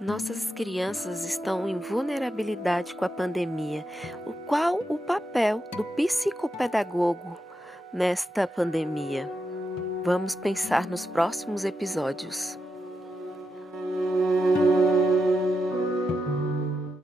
Nossas crianças estão em vulnerabilidade com a pandemia. O Qual o papel do psicopedagogo nesta pandemia? Vamos pensar nos próximos episódios.